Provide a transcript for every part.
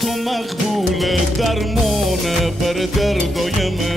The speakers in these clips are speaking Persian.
تو مقبول درمانه بر دردایمه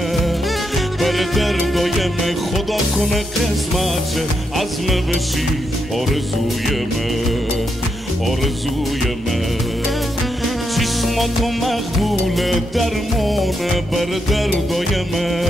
بر دردایمه خدا کنه قسمت عزم بشی آرزویمه آرزویمه تو مقبول درمانه بر دردایمه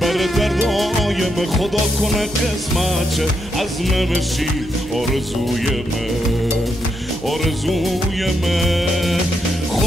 بر دردایمه خدا کنه قسمت عزم بشی آرزویمه آرزویمه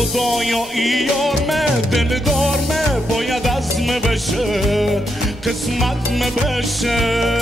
خدایا ایارمه دلدارمه باید عزم بشه قسمت بشه.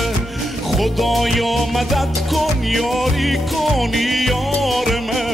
خدایا مدد کن یاری کن یارمه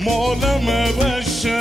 مالمه بشه.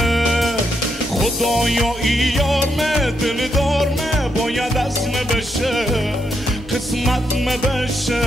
خدایا ایارمه دلدارمه باید عزم بشه قسمت بشه.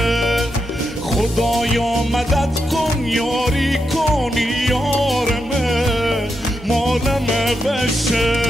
خدایا مدد کن یاری کن یارمه بشه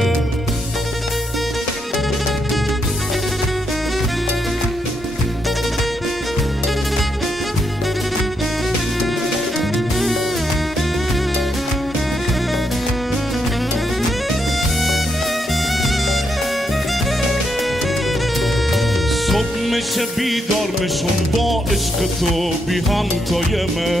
صبح میشه بیدار میشون با عشق تو بی همتایمه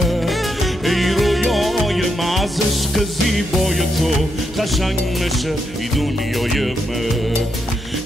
ای رویای من از عشق زیبای تو قشنگ میشه ای دنیایمه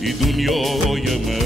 ای دنیایمه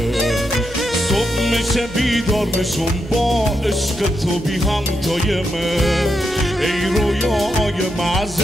صبح میشه بیدار میشون با عشق تو بی همتایمه ای رویای من از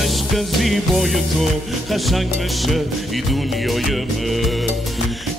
زیبای تو قشنگ میشه ای دنیایمه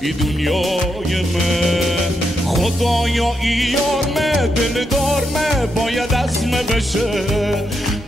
ای دنیای من خدایا ایارمه دلدارمه باید عزم بشه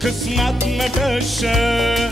قسمت بشه.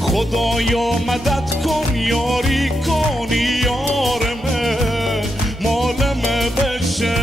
خدایا مدد کن یاری کن یارمه مالمه بشه.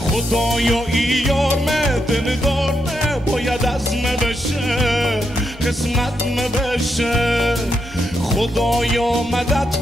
خدایا ایارمه دلدارمه باید عزم بشه قسمت بشه. خدایا مدد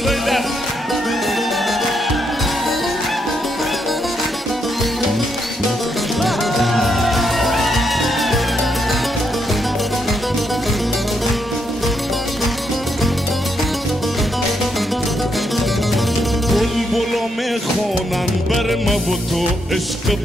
ماشالله زیده بلبلا می‌خوانن بر ما و تو عشق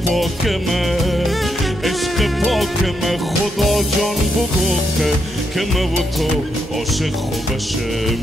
پاکمه عشق پاکمه خدا جان بگفته که ما و تو عاشق خوبشم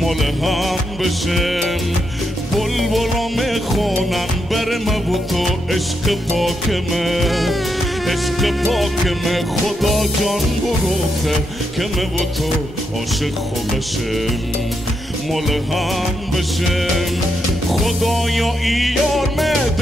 مال هم بشم. بلبلا می‌خوانن بر ما و تو عشق پاکمه عشق پاکمه خدا جان بگفته که ما و تو عاشق خوبشم مال هم بشم. خدایا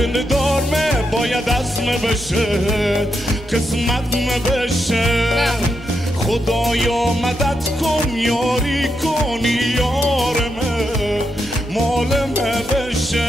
ایارمه دلدارمه باید عزم بشه قسمت بشه خدایا مدد کن یاری کن یارمه مالمه بشه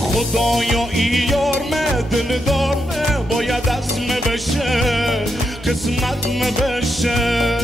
خدایا ایارمه دلدارمه باید عزم بشه قسمت بشه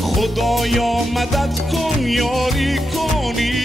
خدایا مدد کن یاری کن